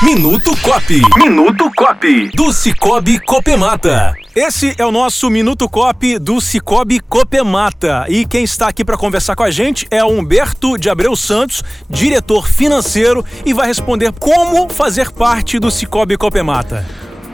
Minuto Cop. Minuto Cop. Do Cicobi Copemata. Esse é o nosso Minuto Cop do Cicobi Copemata. E quem está aqui para conversar com a gente é o Humberto de Abreu Santos, diretor financeiro, e vai responder como fazer parte do Cicobi Copemata.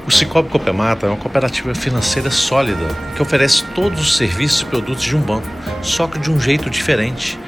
O Cicobi Copemata é uma cooperativa financeira sólida que oferece todos os serviços e produtos de um banco, só que de um jeito diferente.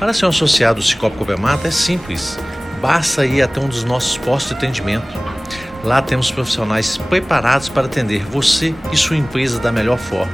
Para ser um associado do Cicobi Copemata é simples, basta ir até um dos nossos postos de atendimento. Lá temos profissionais preparados para atender você e sua empresa da melhor forma.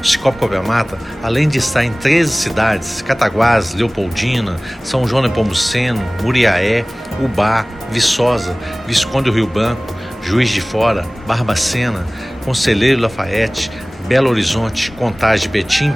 O Cicobi Copemata, além de estar em 13 cidades, Cataguás, Leopoldina, São João de Pomuceno, Muriaé, Ubá, Viçosa, Visconde do Rio Branco, Juiz de Fora, Barbacena, Conselheiro Lafayette, Belo Horizonte, Contagem Betim,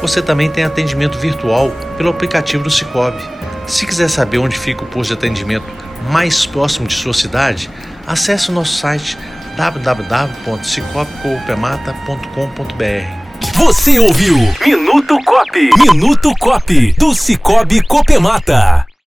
você também tem atendimento virtual pelo aplicativo do Cicobi. Se quiser saber onde fica o posto de atendimento mais próximo de sua cidade, acesse o nosso site www.cicopcoopemata.com.br. Você ouviu Minuto Cop. Minuto Cop do Cicobi Copemata.